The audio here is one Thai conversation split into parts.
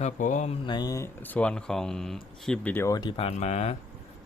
ครับผมในส่วนของคลิปวิดีโอที่ผ่านมา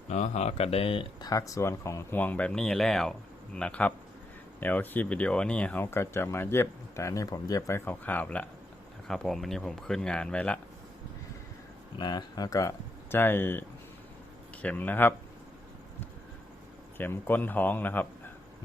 เนาะเราก็ได้ทักส่วนของห่วงแบบนี้แล้วนะครับ เดี๋ยวคลิปวิดีโอนี่เขาก็จะมาเย็บ แต่นี่ผมเย็บไว้คร่าวๆละนะครับผมอันนี้ผมขึ้นงานไว้ละนะแล้วก็ใจเข็มนะครับ เข็มก้นท้องนะครับ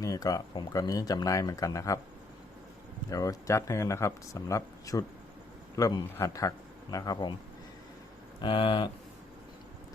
นี่ก็ผมก็มีจำหน่ายเหมือนกันนะครับ เดี๋ยวจัดให้นะครับสำหรับชุดเริ่มหัดถัก นะครับผม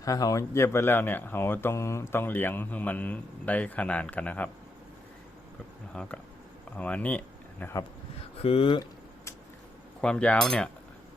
ถ้าเขาเย็บไว้แล้วเนี่ยเขาต้องต้องเลี้ยงให้มันได้ขนาดกันนะครับปึ๊บแล้วเขาก็ประมาณนี้นะครับ คือความยาวเนี่ย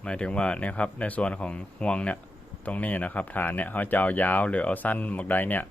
หมายถึงว่าเนี่ยครับในส่วนของห่วงเนี่ยตรงนี้นะครับ ฐานเนี่ยเขาจะเอายาวหรือเอาสั้นหมกใดเนี่ย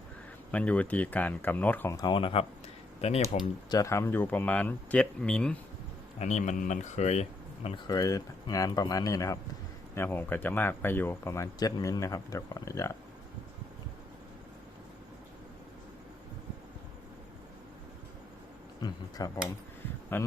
มันอยู่ที่การกำหนดของเขานะครับ แต่นี่ผมจะทำอยู่ประมาณ7มิลอันนี้มันมันเคยมันเคยงานประมาณนี้นะครับ เนี่ยผมก็จะมากไปอยู่ประมาณ7มิลนะครับเดี๋ยวขออนุญาตอืมครับผมมัน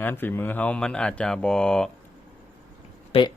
งานฝีมือเขามันอาจจะบอเป๊ะ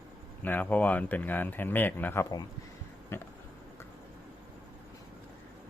นะเพราะว่ามันเป็นงานแฮนด์เมดนะครับผมเนี่ย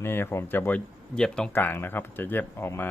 นี่ผมจะบอเย็บตรงกลางนะครับ จะเย็บออกมา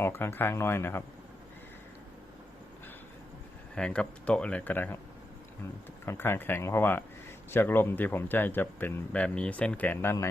ออกข้างๆน้อยนะครับแหงกับโต๊ะเลยก็ได้ครับ ค่อนข้างแข็งเพราะว่าเชือกลมที่ผมใจจะเป็นแบบมีเส้นแกนด้านใน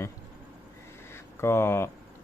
ก็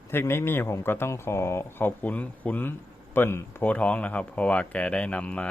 เทคนิคนี้ผมก็ต้องขอขอบคุณคุณเปิ้ลโพท้องนะครับ เพราะว่าแกได้นำมา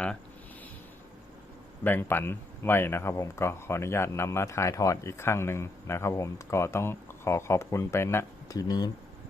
แบ่งปันไว้นะครับ ผมก็ขออนุญาตนำมาถ่ายทอดอีกครั้งหนึ่งนะครับ ผมก็ต้องขอขอบคุณไปณทีนี้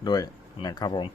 ด้วยนะครับผม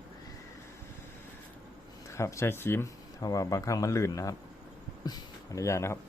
ครับใช้ครีมเพราะว่าบางครั้งมันลื่นนะครับ อนุญาตนะครับ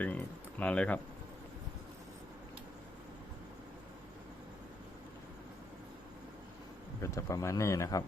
ดึงมาเลยครับ ก็จะประมาณนี้นะครับ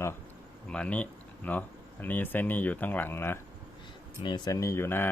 เนาะประมาณนี้เนาะอันนี้เส้นนี้อยู่ตั้งหลังนะนนี่เส้นนี้อยู่หน้า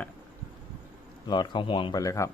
หลอดเข้าห่วงไปเลยครับ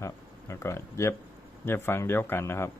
ครับ แล้วก็เย็บเย็บฟังเดียวกันนะครับ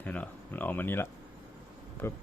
เห็นเนาะมันออกมานี่ละปึ๊บ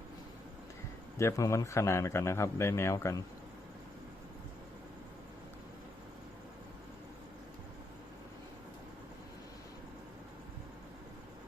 เย็บเพื่อมันขนานกันนะครับ ได้แนวกัน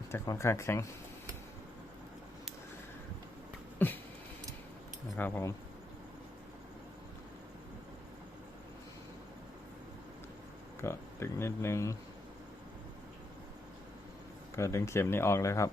แต่ค่อนข้างแข็งนะครับผมก็ดึงนิดนึงก็ดึงเข็มนี้ออกเลยครับ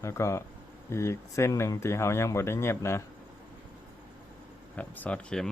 แล้วก็อีกเส้นหนึ่งที่เขายังบดได้เงียบนะครับสอดเข็ม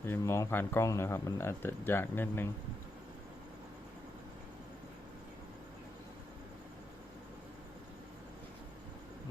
ที่มองผ่านกล้องนะครับ มันอาจจะยากนิดนึง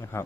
นะครับ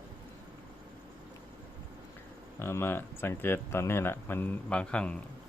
ามาสังเกตตอนนี้แหละมันบางครั้ง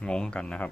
งงกันนะครับ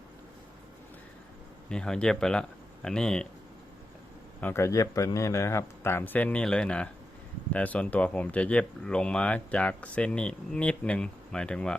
นี่เขาเย็บไปละ อันนี้ เราก็เย็บไปนี่เลยครับ ตามเส้นนี่เลยนะ แต่ส่วนตัวผมจะเย็บลงมาจากเส้นนี้นิดหนึ่งหมายถึงว่า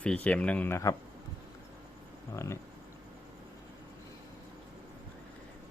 ฝีเข็มหนึ่งนะครับอันนี้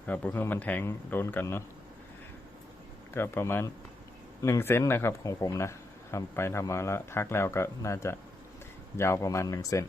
ครับเพื่อมันแทงโดนกันเนาะก็ประมาณหนึ่งเซนนะครับของผมนะทำไปทำมาแล้วทักแล้วก็น่าจะยาวประมาณหนึ่งเซน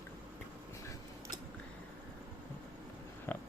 ครับ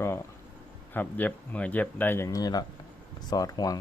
ก็ ครับ เย็บเมื่อเย็บได้อย่างนี้ละ สอดห่วง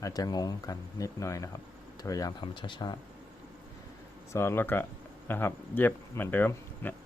อาจจะงงกันนิดหน่อยนะครับพยายามทำช้าๆ สอดแล้วก็นะครับ เย็บเหมือนเดิมเนี่ย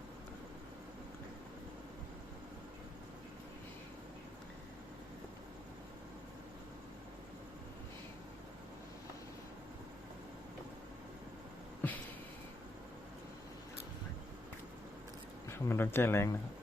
มันต้องแก้แรงนะครับ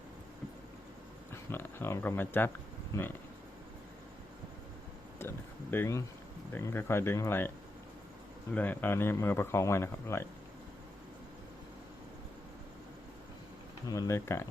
เราก็มาจัดนี่จัดดึง ดึงค่อยๆดึงไหลเลยเอานี้มือประคองไว้นะครับ ไหลมันเลยกาง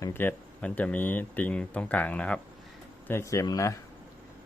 สังเกตมันจะมีติงตรงกลางนะครับใช้เข็มนะ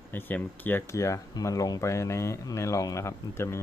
ใช้เข็มเกียร์เกียร์มันลงไปในในรองนะครับ มันจะมี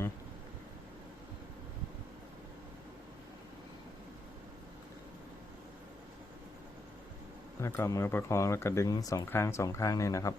แล้วก็มือประคองแล้วก็ดึงสองข้างสองข้างนี่นะครับ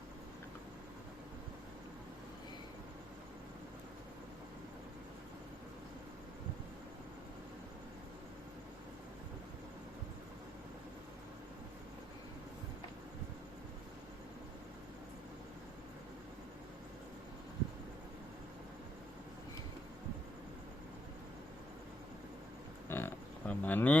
อ่า ประมาณนี้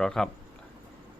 ก็ครับ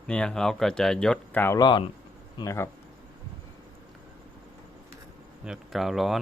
เนี่ยเราก็จะยดกาวร้อนนะครับยดกาวร้อน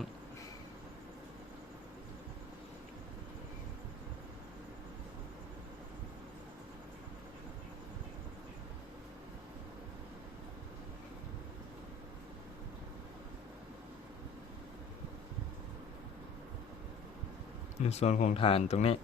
ในส่วนของฐานตรงนี้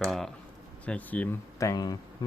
ก็ ใช้ครีมแต่ง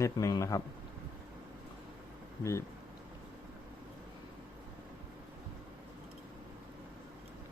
นิดนึงนะครับบีบ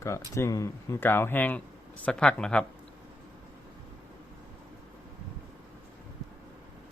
ก็ทิ้งกาวแห้งสักพักนะครับ